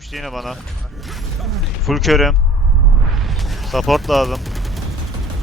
Koştu yine bana. Full körüm. Support lazım.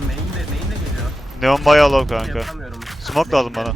Main de, main de geliyor. Neon bayağı low kanka. Yapamıyorum. Smoke lazım bana.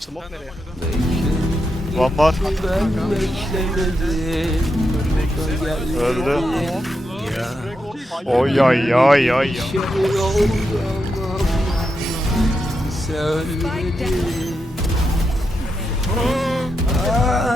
Smoke nereye? One beklemedim. Öldü. Oy ay ay ay.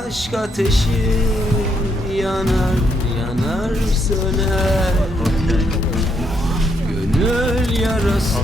Aşk ateşi yanar yanar söner. Gönül yarası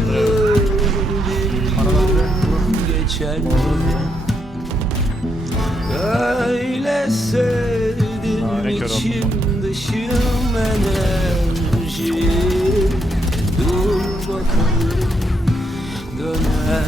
bir geçer. Öyle sevdim içim dışım enerji. Dur bakalım döner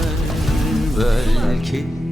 belki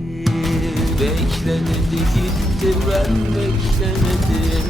Beklemedi gitti ben beklemedim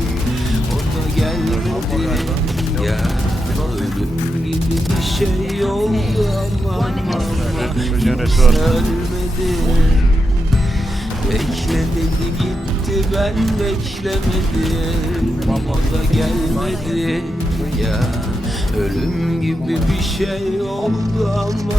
O da gelmedi ya Ölüm gibi bir şey oldu ama. Ölmedim Beklemedi gitti ben beklemedim O da gelmedi ya Ölüm gibi bir şey oldu ama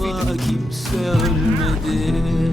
ama kimse ölmedi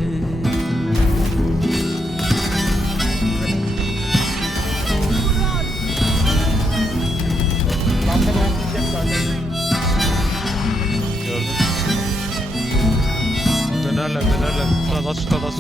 Dönerler dönerler. Last call last.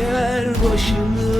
Eğer başını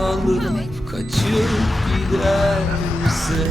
alıp kaçıp giderse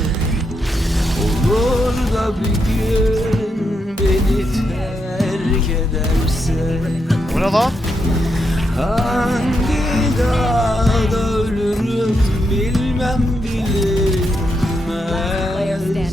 Olur da bir gün beni terk ederse Bu ne lan? Hangi dağda ölürüm bilmem bilinmez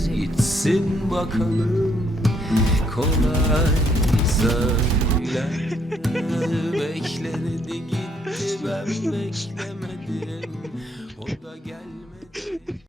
Gitsin bakalım kolay Söyler bekledi gitti ben beklemedim. O da geldi.